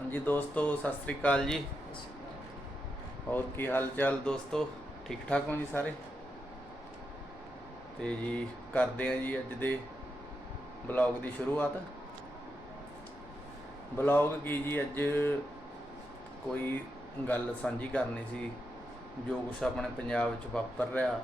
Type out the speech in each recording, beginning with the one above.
ਹਾਂਜੀ ਦੋਸਤੋ, ਸਤਿ ਸ੍ਰੀ ਅਕਾਲ ਜੀ। ਹੋਰ ਕੀ ਹਾਲ ਚਾਲ ਦੋਸਤੋ? ਠੀਕ ਠਾਕ ਹੋ ਜੀ ਸਾਰੇ? ਤੇ ਜੀ, ਕਰਦੇ ਆ ਜੀ ਅੱਜ ਦੇ ਬਲੌਗ ਦੀ ਸ਼ੁਰੂਆਤ। ਬਲੌਗ ਕੀ ਜੀ, ਅੱਜ ਕੋਈ ਗੱਲ ਸਾਂਝੀ ਕਰਨੀ ਸੀ। ਜੋ ਕੁਛ ਆਪਣੇ ਪੰਜਾਬ ਵਿੱਚ ਵਾਪਰ ਰਿਹਾ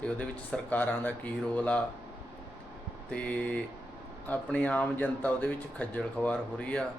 ਤੇ ਉਹਦੇ ਵਿੱਚ ਸਰਕਾਰਾਂ ਦਾ ਕੀ ਰੋਲ ਆ ਤੇ ਆਪਣੀ ਆਮ ਜਨਤਾ ਉਹਦੇ ਵਿੱਚ ਖੱਜਲ ਖਵਾਰ ਹੋ ਰਹੀ ਆ।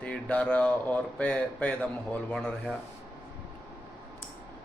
ਤੇ ਡਰ ਔਰ ਭੈ ਭੈ ਦਾ ਮਾਹੌਲ ਬਣ ਰਿਹਾ।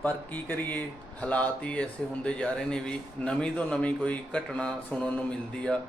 ਪਰ ਕੀ ਕਰੀਏ? ਹਾਲਾਤ ਹੀ ਐਸੇ ਹੁੰਦੇ ਜਾ ਰਹੇ ਨੇ ਵੀ ਨਵੀਂ ਤੋਂ ਨਵੀਂ ਕੋਈ ਘਟਨਾ ਸੁਣਨ ਨੂੰ ਮਿਲਦੀ ਆ,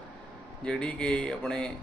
ਜਿਹੜੀ ਕਿ ਆਪਣੇ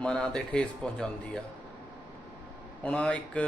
ਮਨਾਂ ਤੇ ਠੇਸ ਪਹੁੰਚਾਉਂਦੀ ਆ। ਹੁਣ ਆਹ ਇੱਕ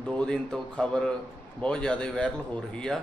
ਦੋ ਦਿਨ ਤੋਂ ਖਬਰ ਬਹੁਤ ਜ਼ਿਆਦਾ ਵਾਇਰਲ ਹੋ ਰਹੀ ਆ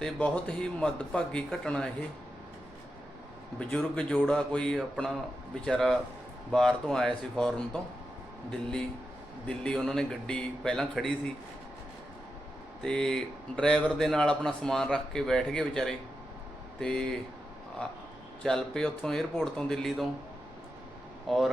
ਤੇ ਬਹੁਤ ਹੀ ਮੱਦਭਾਗੀ ਘਟਨਾ ਇਹ। ਬਜ਼ੁਰਗ ਜੋੜਾ ਕੋਈ ਆਪਣਾ ਵਿਚਾਰਾ ਬਾਹਰ ਤੋਂ ਆਇਆ ਸੀ ਫੋਰਨ ਤੋਂ। ਦਿੱਲੀ ਦਿੱਲੀ ਉਹਨਾਂ ਨੇ ਗੱਡੀ ਪਹਿਲਾਂ ਖੜੀ ਸੀ ਤੇ ਡਰਾਈਵਰ ਦੇ ਨਾਲ ਆਪਣਾ ਸਮਾਨ ਰੱਖ ਕੇ ਬੈਠ ਗਏ ਵਿਚਾਰੇ ਤੇ ਚੱਲ ਪਏ ਉੱਥੋਂ 에ਅਰਪੋਰਟ ਤੋਂ ਦਿੱਲੀ ਤੋਂ ਔਰ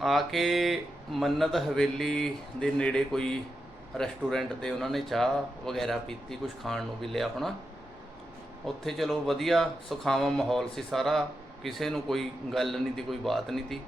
ਆ ਕੇ ਮੰਨਤ ਹਵੇਲੀ ਦੇ ਨੇੜੇ ਕੋਈ ਰੈਸਟੋਰੈਂਟ ਤੇ ਉਹਨਾਂ ਨੇ ਚਾਹ ਵਗੈਰਾ ਪੀਤੀ ਕੁਝ ਖਾਣ ਨੂੰ ਵੀ ਲਿਆ ਆਪਣਾ ਉੱਥੇ ਚਲੋ ਵਧੀਆ ਸੁਖਾਵਾਂ ਮਾਹੌਲ ਸੀ ਸਾਰਾ, ਕਿਸੇ ਨੂੰ ਕੋਈ ਗੱਲ ਨਹੀਂ ਤੀ ਕੋਈ ਬਾਤ ਨਹੀਂ ਤੀ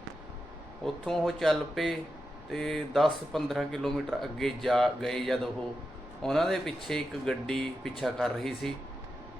ਉੱਥੋਂ ਉਹ ਚੱਲ ਪਏ ਤੇ 10-15 ਕਿਲੋਮੀਟਰ ਅੱਗੇ ਜਾ ਗਏ ਜਦ ਉਹ। ਉਹਨਾਂ ਦੇ ਪਿੱਛੇ ਇੱਕ ਗੱਡੀ ਪਿੱਛਾ ਕਰ ਰਹੀ ਸੀ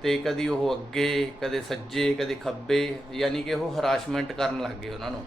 ਤੇ ਕਦੀ ਉਹ ਅੱਗੇ, ਕਦੇ ਸੱਜੇ, ਕਦੇ ਖੱਬੇ, ਯਾਨੀ ਕਿ ਉਹ ਹਰਾਸਮੈਂਟ ਕਰਨ ਲੱਗ ਗਏ ਉਹਨਾਂ ਨੂੰ।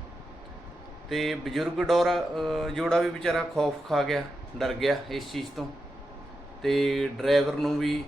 ਤੇ ਬਜ਼ੁਰਗ ਡੋਰਾ ਜੋੜਾ ਵੀ ਵਿਚਾਰਾ ਖੌਫ ਖਾ ਗਿਆ, ਡਰ ਗਿਆ ਇਸ ਚੀਜ਼ ਤੋਂ। ਤੇ ਡਰਾਈਵਰ ਨੂੰ ਵੀ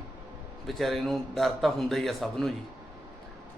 ਵਿਚਾਰੇ ਨੂੰ ਡਰ ਤਾਂ ਹੁੰਦਾ ਹੀ ਆ ਸਭ ਨੂੰ ਜੀ।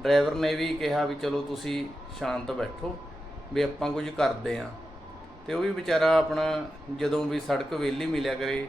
ਡਰਾਈਵਰ ਨੇ ਵੀ ਕਿਹਾ ਵੀ ਚਲੋ ਤੁਸੀਂ ਸ਼ਾਂਤ ਬੈਠੋ। ਵੀ ਆਪਾਂ ਕੁਝ ਕਰਦੇ ਆ ਤੇ ਉਹ ਵੀ ਵਿਚਾਰਾ ਆਪਣਾ ਜਦੋਂ ਵੀ ਸੜਕ ਵਿਹਲੀ ਮਿਲਿਆ ਕਰੇ,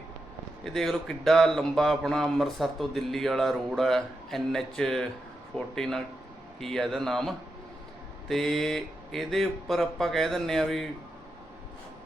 ਇਹ ਦੇਖ ਲਓ ਕਿੱਡਾ ਲੰਬਾ ਆਪਣਾ ਅੰਮ੍ਰਿਤਸਰ ਤੋਂ ਦਿੱਲੀ ਵਾਲਾ ਰੋਡ ਆ ਐਚ 14 ਨਾ ਕੀ ਆ ਇਹਦਾ ਨਾਮ। ਤੇ ਇਹਦੇ ਉੱਪਰ ਆਪਾਂ ਕਹਿ ਦਿੰਨੇ ਆ ਵੀ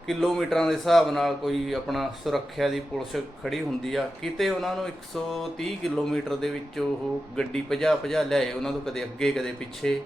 ਕਿਲੋਮੀਟਰਾਂ ਦੇ ਹਿਸਾਬ ਨਾਲ ਕੋਈ ਆਪਣਾ ਸੁਰੱਖਿਆ ਦੀ ਪੁਲਿਸ ਖੜੀ ਹੁੰਦੀ ਆ। ਕਿਤੇ ਉਹਨਾਂ ਨੂੰ 130 ਕਿਲੋਮੀਟਰ ਦੇ ਵਿੱਚ ਉਹ ਗੱਡੀ ਭਜਾ ਭਜਾ ਲਿਆਏ ਉਹਨਾਂ ਤੋਂ ਕਦੇ ਅੱਗੇ ਕਦੇ ਪਿੱਛੇ।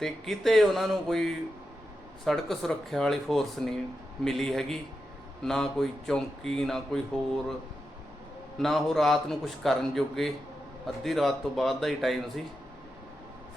ਤੇ ਕਿਤੇ ਉਹਨਾਂ ਨੂੰ ਕੋਈ ਸੜਕ ਸੁਰੱਖਿਆ ਵਾਲੀ ਫੋਰਸ ਨਹੀਂ ਮਿਲੀ ਹੈਗੀ। ਨਾ ਕੋਈ ਚੌਂਕੀ, ਨਾ ਕੋਈ ਹੋਰ, ਨਾ ਉਹ ਰਾਤ ਨੂੰ ਕੁਝ ਕਰਨ ਜੋਗੇ। ਅੱਧੀ ਰਾਤ ਤੋਂ ਬਾਅਦ ਦਾ ਹੀ ਟਾਈਮ ਸੀ।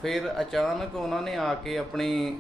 ਫਿਰ ਅਚਾਨਕ ਉਹਨਾਂ ਨੇ ਆ ਕੇ ਆਪਣੀ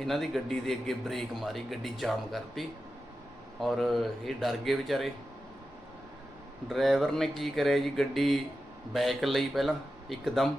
ਇਹਨਾਂ ਦੀ ਗੱਡੀ ਦੇ ਅੱਗੇ ਬ੍ਰੇਕ ਮਾਰੀ, ਗੱਡੀ ਜਾਮ ਕਰਤੀ ਔਰ ਇਹ ਡਰ ਗਏ ਵਿਚਾਰੇ। ਡਰਾਈਵਰ ਨੇ ਕੀ ਕਰਿਆ ਜੀ? ਗੱਡੀ ਬੈਕ ਲਈ ਪਹਿਲਾਂ, ਇੱਕਦਮ।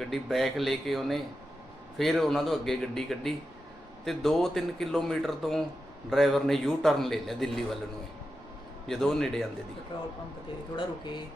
ਗੱਡੀ ਬੈਕ ਲੈ ਕੇ ਉਹਨੇ ਫਿਰ ਉਹਨਾਂ ਤੋਂ ਅੱਗੇ ਗੱਡੀ ਕੱਢੀ। ਤੇ 2-3 ਕਿਲੋਮੀਟਰ ਤੋਂ ਡਰਾਈਵਰ ਨੇ ਯੂ ਟਰਨ ਲੈ ਲਿਆ ਦਿੱਲੀ ਵੱਲ ਨੂੰ ਇਹ, ਜਦੋਂ ਨੇੜੇ ਆਂਦੇ ਦੀ। ਪੈਟਰੋਲ ਪੰਪ ਤੇ ਥੋੜਾ ਰੁਕੇ।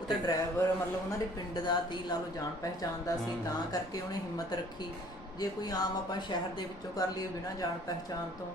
ਉਹ ਤਾਂ ਡਰਾਈਵਰ ਮਤਲਬ ਉਹਨਾਂ ਦੇ ਪਿੰਡ ਦਾ ਤੀ ਲਾ ਲਓ ਜਾਣ ਪਹਿਚਾਣ ਦਾ ਸੀ ਤਾਂ ਕਰਕੇ ਉਹਨੇ ਹਿੰਮਤ ਰੱਖੀ। ਜੇ ਕੋਈ ਆਮ ਆਪਾਂ ਸ਼ਹਿਰ ਦੇ ਵਿੱਚੋਂ ਕਰ ਲਈਏ ਬਿਨਾਂ ਜਾਣ ਪਹਿਚਾਣ ਤੋਂ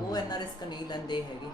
ਉਹ ਇੰਨਾ ਰਿਸਕ ਨਹੀਂ ਲੈਂਦੇ ਹੈਗੇ।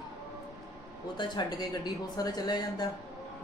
ਉਹ ਤਾਂ ਛੱਡ ਕੇ ਗੱਡੀ ਹੋ ਸਕਦਾ ਚਲਾ ਜਾਂਦਾ।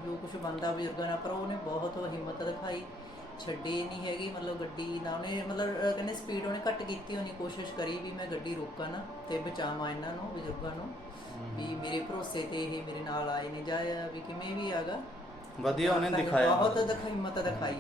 ਜੋ ਕੁਝ ਬੰਦਾ ਬਜ਼ੁਰਗਾਂ ਨਾਲ ਪਰ ਉਹਨੇ ਬਹੁਤ ਹਿੰਮਤ ਦਿਖਾਈ ਛੱਡੀ ਨਹੀਂ ਹੈਗੀ ਮਤਲਬ ਗੱਡੀ ਨਾ ਉਹਨੇ ਮਤਲਬ ਅਹ ਕਹਿੰਦੇ ਸਪੀਡ ਉਹਨੇ ਘੱਟ ਕੀਤੀ ਹੋਣੀ ਕੋਸ਼ਿਸ਼ ਕਰੀ ਵੀ ਮੈਂ ਗੱਡੀ ਰੋਕਾਂ ਨਾ ਤੇ ਬਚਾਵਾਂ ਇਹਨਾਂ ਨੂੰ ਬਜ਼ੁਰਗਾਂ ਨੂੰ ਵੀ ਮੇਰੇ ਭਰੋਸੇ ਤੇ ਇਹ ਮੇਰੇ ਨਾਲ ਆਏ ਨੇ ਜਾਂ ਵੀ ਕਿਵੇਂ ਵੀ ਆਗਾ ਵਧੀਆ ਉਹਨੇ ਦਿਖਾਇਆ। ਬਹੁਤ ਦਿਖਾਈ ਹਿੰਮਤ ਦਿਖਾਈ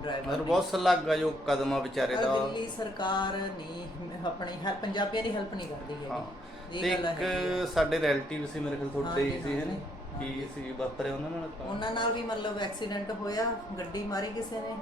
ਡਰਾਈਵਰ ਮਤਲਬ ਬਹੁਤ ਸਲਾਗਾ ਜੋ ਕਦਮ ਵਿਚਾਰੇ ਦਾ। ਦਿੱਲੀ ਸਰਕਾਰ ਨਹੀਂ ਆਪਣੀ ਹੈਲਪ ਪੰਜਾਬੀਆਂ ਦੀ ਹੈਲਪ ਨਹੀਂ ਕਰਦੀ ਹਾਂ ਹੈਗੀ। ਤੇ ਇਹ ਗੱਲ ਹੈ ਇੱਕ ਸਾਡੇ ਰਿਲੇਟਿਵ ਸੀ ਮੇਰੇ ਖਿਆਲ ਤੁਹਾਡੇ ਹੀ ਸੀ ਹੈ ਹਾਂਜੀ। ਕੀ ਸੀ ਵਾਪਰਿਆ ਉਹਨਾਂ ਨਾਲ? ਉਹਨਾਂ ਨਾਲ ਵੀ ਮਤਲਬ ਐਕਸੀਡੈਂਟ ਹੋਇਆ ਗੱਡੀ ਮਾਰੀ ਕਿਸੇ ਨੇ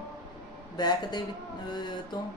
ਬੈਕ ਦੇ ਵਿੱਚ, ਅਹ, ਤੋਂ।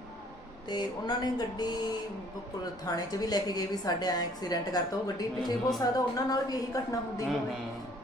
ਤੇ ਉਹਨਾਂ ਨੇ ਗੱਡੀ ਪੁਲ- ਥਾਣੇ 'ਚ ਵੀ ਲੈ ਕੇ ਗਏ ਵੀ ਸਾਡੇ ਐ ਐਕਸੀਡੈਂਟ ਕਰਤਾ ਉਹ ਗੱਡੀ ਪਿੱਛੇ ਹੋ ਸਕਦਾ ਉਹਨਾਂ ਨਾਲ ਵੀ ਇਹੀ ਘਟਨਾ ਹੁੰਦੀ ਹੋਵੇ।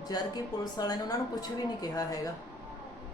ਜਦ ਕਿ ਪੁਲਿਸ ਵਾਲਿਆਂ ਨੇ ਉਹਨਾਂ ਨੂੰ ਕੁਝ ਵੀ ਨਹੀਂ ਕਿਹਾ ਹੈਗਾ।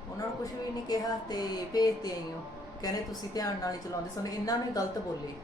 ਉਹਨਾਂ ਨੂੰ ਕੁਝ ਵੀ ਨਹੀਂ ਕਿਹਾ ਤੇ ਭੇਜਤੇ ਆਈਓ ਕਹਿੰਦੇ ਤੁਸੀਂ ਧਿਆਨ ਨਾਲ ਹੀ ਚਲਾਉਂਦੇ ਸਨ ਇਹਨਾਂ ਨੇ ਗਲਤ ਬੋਲੇ।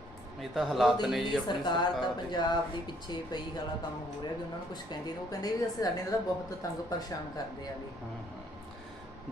ਇਹ ਤਾਂ ਹਾਲਾਤ ਨੇ ਜੀ ਆਪਣੀ ਸਰਕਾਰ ਤਾਂ ਪੰਜਾਬ ਦੇ ਪਿੱਛੇ ਪਈ ਵਾਲਾ ਕੰਮ ਹੋ ਰਿਹਾ ਵੀ ਉਹਨਾਂ ਨੂੰ ਕੁਝ ਕਹਿੰਦੇ ਨੇ ਉਹ ਕਹਿੰਦੇ ਵੀ ਅਸੀਂ ਸਾਡੇ ਨਾਲ ਬਹੁਤ ਤੰਗ ਪਰੇਸ਼ਾਨ ਕਰਦੇ ਆ ਵੀ।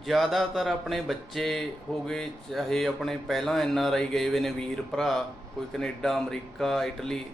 ਜ਼ਿਆਦਾਤਰ ਆਪਣੇ ਬੱਚੇ ਹੋ ਗਏ ਚਾਹੇ ਆਪਣੇ ਪਹਿਲਾਂ ਐਨ ਆਰ ਆਈ ਗਏ ਵੇ ਨੇ ਵੀਰ ਭਰਾ ਕੋਈ ਕੈਨੇਡਾ ਅਮਰੀਕਾ ਇਟਲੀ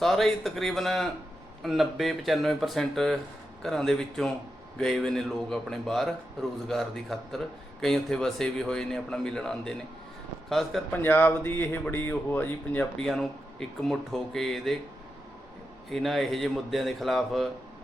ਸਾਰੇ ਹੀ ਤਕਰੀਬਨ 90-95% ਘਰਾਂ ਦੇ ਵਿੱਚੋਂ ਗਏ ਵੇ ਨੇ ਲੋਕ ਆਪਣੇ ਬਾਹਰ ਰੋਜ਼ਗਾਰ ਦੀ ਖਾਤਰ। ਕਈ ਉੱਥੇ ਵਸੇ ਵੀ ਹੋਏ ਨੇ ਆਪਣਾ ਮਿਲਣ ਆਉਂਦੇ ਨੇ। ਖਾਸ ਕਰ ਪੰਜਾਬ ਦੀ ਇਹ ਬੜੀ ਉਹ ਆ ਜੀ, ਪੰਜਾਬੀਆਂ ਨੂੰ ਇੱਕ ਮੁੱਠ ਹੋ ਕੇ ਇਹਦੇ ਇਹਨਾਂ ਇਹੋ ਜਿਹੇ ਮੁੱਦਿਆਂ ਦੇ ਖਿਲਾਫ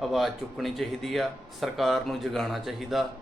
ਆਵਾਜ਼ ਚੁੱਕਣੀ ਚਾਹੀਦੀ ਆ, ਸਰਕਾਰ ਨੂੰ ਜਗਾਉਣਾ ਚਾਹੀਦਾ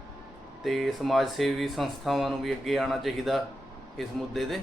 ਤੇ ਸਮਾਜ ਸੇਵੀ ਸੰਸਥਾਵਾਂ ਨੂੰ ਵੀ ਅੱਗੇ ਆਉਣਾ ਚਾਹੀਦਾ ਇਸ ਮੁੱਦੇ ਦੇ।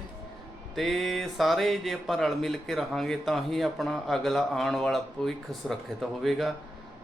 ਤੇ ਸਾਰੇ ਜੇ ਆਪਾਂ ਰਲ ਮਿਲ ਕੇ ਰਹਾਂਗੇ ਤਾਂ ਹੀ ਆਪਣਾ ਅਗਲਾ ਆਉਣ ਵਾਲਾ ਭਵਿੱਖ ਸੁਰੱਖਿਅਤ ਹੋਵੇਗਾ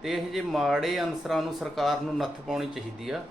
ਤੇ ਇਹ ਜੇ ਮਾੜੇ ਅਨਸਰਾਂ ਨੂੰ ਸਰਕਾਰ ਨੂੰ ਨੱਥ ਪਾਉਣੀ ਚਾਹੀਦੀ ਆ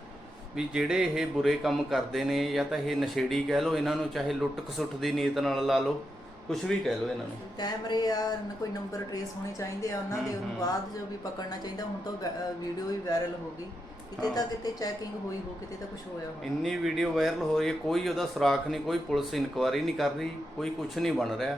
ਵੀ ਜਿਹੜੇ ਇਹ ਬੁਰੇ ਕੰਮ ਕਰਦੇ ਨੇ ਜਾਂ ਤਾਂ ਇਹ ਨਸ਼ੇੜੀ ਕਹਿ ਲਓ ਇਹਨਾਂ ਨੂੰ ਚਾਹੇ ਲੁੱਟ ਖਸੁੱਟ ਦੀ ਨੀਤ ਨਾਲ ਲਾ ਲਓ ਕੁਝ ਵੀ ਕਹਿ ਲਓ ਇਹਨਾਂ ਨੂੰ। ਕੈਮਰੇ ਆ ਕੋਈ ਨੰਬਰ ਟ੍ਰੇਸ ਹੋਣੇ ਚਾਹੀਦੇ ਆ ਉਹਨਾਂ ਦੇ ਉਹਨੂੰ ਬਾਅਦ ਜੋ ਵੀ ਪਕੜਨਾ ਚਾਹੀਦਾ ਹੁਣ ਤਾਂ ਵੀਡੀਓ ਵੀ ਵਾਇਰਲ ਹੋ ਗਈ। ਕਿਤੇ ਤਾਂ ਕਿਤੇ ਚੈਕਿੰਗ ਹੋਈ ਹੋ ਕਿਤੇ ਤਾਂ ਕੁਝ ਹੋਇਆ ਹੋ ਇੰਨੀ ਵੀਡੀਓ ਵਾਇਰਲ ਹੋ ਰਹੀ ਹੈ ਕੋਈ ਉਹਦਾ ਸੁਰਾਖ ਨਹੀਂ ਕੋਈ ਪੁਲਿਸ ਇਨਕੁਆਇਰੀ ਨਹੀਂ ਕਰ ਰਹੀ ਕੋਈ ਕੁਝ ਨਹੀਂ ਬਣ ਰਿਹਾ।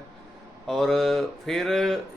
ਔਰ ਫਿਰ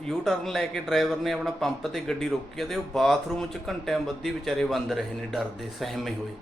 ਯੂ ਟਰਨ ਲੈ ਕੇ ਡਰਾਈਵਰ ਨੇ ਆਪਣਾ ਪੰਪ ਤੇ ਗੱਡੀ ਰੋਕੀ ਤੇ ਉਹ ਬਾਥਰੂਮ 'ਚ ਘੰਟਿਆਂ ਬੱਧੀ ਵਿਚਾਰੇ ਬੰਦ ਰਹੇ ਨੇ ਡਰਦੇ ਸਹਿਮੇ ਹੋਏ।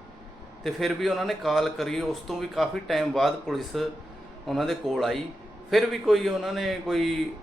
ਤੇ ਫਿਰ ਵੀ ਉਹਨਾਂ ਨੇ ਕਾਲ ਕਰੀ ਉਸ ਤੋਂ ਵੀ ਕਾਫੀ ਟਾਈਮ ਬਾਅਦ ਪੁਲਿਸ ਉਹਨਾਂ ਦੇ ਕੋਲ ਆਈ। ਫਿਰ ਵੀ ਕੋਈ ਉਹਨਾਂ ਨੇ ਕੋਈ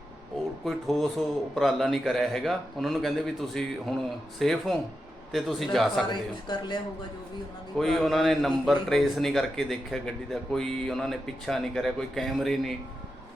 ਕੋਈ ਠੋਸ ਉਪਰਾਲਾ ਨਹੀਂ ਕਰਿਆ ਹੈਗਾ। ਉਹਨਾਂ ਨੂੰ ਕਹਿੰਦੇ ਵੀ ਤੁਸੀਂ ਹੁਣ ਸੇਫ ਹੋ ਤੇ ਤੁਸੀਂ ਜਾ ਸਕਦੇ ਹੋ। ਕੁਝ ਕਰ ਲਿਆ ਹੋਊਗਾ ਜੋ ਵੀ ਉਹਨਾਂ ਦੀ ਕੋਈ ਉਹਨਾਂ ਨੇ ਨੰਬਰ ਟਰੇਸ ਨਹੀਂ ਕਰਕੇ ਦੇਖਿਆ ਗੱਡੀ ਦਾ ਕੋਈ ਉਹਨਾਂ ਨੇ ਪਿੱਛਾ ਨਹੀਂ ਕਰਿਆ ਕੋਈ ਕੈਮਰੇ ਨਹੀਂ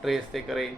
ਟਰੇਸ ਤੇ ਕਰੇ।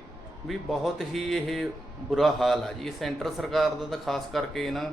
ਵੀ ਬਹੁਤ ਹੀ ਇਹ ਬੁਰਾ ਹਾਲ ਆ ਜੀ। ਸੈਂਟਰ ਸਰਕਾਰ ਦਾ ਤਾਂ ਖਾਸ ਕਰਕੇ ਇਹਨਾਂ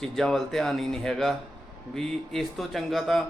ਚੀਜ਼ਾਂ ਵੱਲ ਧਿਆਨ ਹੀ ਨਹੀਂ ਹੈਗਾ। ਵੀ ਇਸ ਤੋਂ ਚੰਗਾ ਤਾਂ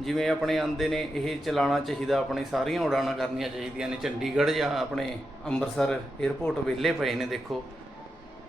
ਜਿਵੇਂ ਆਪਣੇ ਆਂਦੇ ਨੇ ਇਹ ਚਲਾਉਣਾ ਚਾਹੀਦਾ ਆਪਣੇ ਸਾਰੀਆਂ ਉਡਾਣਾਂ ਕਰਨੀਆਂ ਚਾਹੀਦੀਆਂ ਨੇ। ਚੰਡੀਗੜ੍ਹ ਜਾਂ ਆਪਣੇ ਅੰਮ੍ਰਿਤਸਰ 에ਅਰਪੋਰਟ ਵਿਹਲੇ ਪਏ ਨੇ ਦੇਖੋ।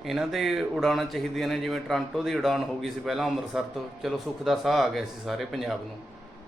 ਇਹਨਾਂ ਤੇ ਉਡਾਣਾਂ ਚਾਹੀਦੀਆਂ ਨੇ ਜਿਵੇਂ ਟ੍ਰਾਂਟੋ ਦੀ ਉਡਾਨ ਹੋ ਗਈ ਸੀ ਪਹਿਲਾਂ ਅੰਮ੍ਰਿਤਸਰ ਤੋਂ। ਚਲੋ ਸੁੱਖ ਦਾ ਸਾਹ ਆ ਗਿਆ ਸੀ ਸਾਰੇ ਪੰਜਾਬ ਨੂੰ।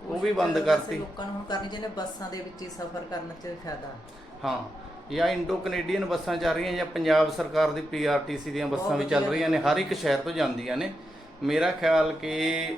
ਉਹ ਵੀ ਬੰਦ ਕਰਤੀ। ਲੋਕਾਂ ਨੂੰ ਹੁਣ ਕਰਨੀ ਚਾਹੀਦੀ ਬੱਸਾਂ ਦੇ ਵਿੱਚ ਹੀ ਸਫ਼ਰ ਕਰਨ 'ਚ ਫਾਇਦਾ। ਹਾਂ ਜਾਂ ਇੰਡੋ ਕੈਨੇਡੀਅਨ ਬੱਸਾਂ ਚੱਲ ਰਹੀਆਂ ਜਾਂ ਪੰਜਾਬ ਸਰਕਾਰ ਦੀ ਪੀਆਰਟੀਸੀ ਦੀਆਂ ਬੱਸਾਂ ਵੀ ਚੱਲ ਰਹੀਆਂ ਨੇ ਹਰ ਇੱਕ ਸ਼ਹਿਰ ਤੋਂ ਜਾਂਦੀਆਂ ਨੇ। ਮੇਰਾ ਖਿਆਲ ਕਿ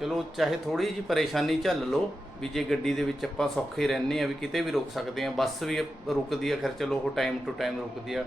ਚਲੋ ਚਾਹੇ ਥੋੜੀ ਜੀ ਪਰੇਸ਼ਾਨੀ ਝੱਲ ਲਓ ਵੀ ਜੇ ਗੱਡੀ ਦੇ ਵਿੱਚ ਆਪਾਂ ਸੌਖੇ ਰਹਿੰਦੇ ਆ ਵੀ ਕਿਤੇ ਵੀ ਰੁਕ ਸਕਦੇ ਆ ਬੱਸ ਵੀ ਰੁਕਦੀ ਆ, ਖੈਰ ਚਲੋ ਉਹ ਟਾਈਮ ਟੂ ਟਾਈਮ ਰੁਕਦੀ ਆ,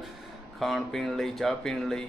ਖਾਣ ਪੀਣ ਲਈ, ਚਾਹ ਪੀਣ ਲਈ।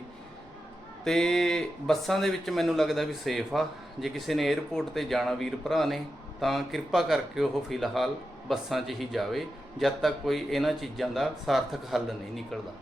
ਤੇ ਬੱਸਾਂ ਦੇ ਵਿੱਚ ਮੈਨੂੰ ਲੱਗਦਾ ਵੀ ਸੇਫ ਆ। ਜੇ ਕਿਸੇ ਨੇ 에ਅਰਪੋਰਟ ਤੇ ਜਾਣਾ ਵੀਰ ਭਰਾ ਨੇ, ਤਾਂ ਕਿਰਪਾ ਕਰਕੇ ਉਹ ਫਿਲਹਾਲ ਬੱਸਾਂ 'ਚ ਹੀ ਜਾਵੇ। ਜਦ ਤੱਕ ਕੋਈ ਇਹਨਾਂ ਚੀਜ਼ਾਂ ਦਾ ਸਾਰਥਕ ਹੱਲ ਨਹੀਂ ਨਿਕਲਦਾ।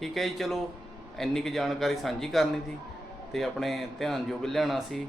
ਠੀਕ ਹੈ ਜੀ, ਚਲੋ, ਇੰਨੀ ਕੁ ਜਾਣਕਾਰੀ ਸਾਂਝੀ ਕਰਨੀ ਸੀ। ਤੇ ਆਪਣੇ ਧਿਆਨ ਯੋਗ ਲਿਆਉਣਾ ਸੀ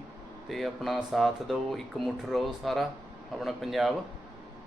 ਤੇ ਆਪਣਾ ਸਾਥ ਦਿਓ, ਇੱਕ ਮੁੱਠ ਰਹੋ ਸਾਰਾ ਆਪਣਾ ਪੰਜਾਬ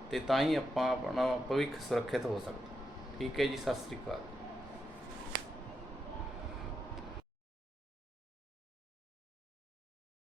ਤੇ ਤਾਂ ਹੀ ਆਪਾਂ ਆਪਣਾ ਭਵਿੱਖ ਸੁਰੱਖਿਅਤ ਹੋ ਸਕਦਾ। ਠੀਕ ਹੈ ਜੀ, ਸਤਿ ਸ੍ਰੀ ਅਕਾਲ।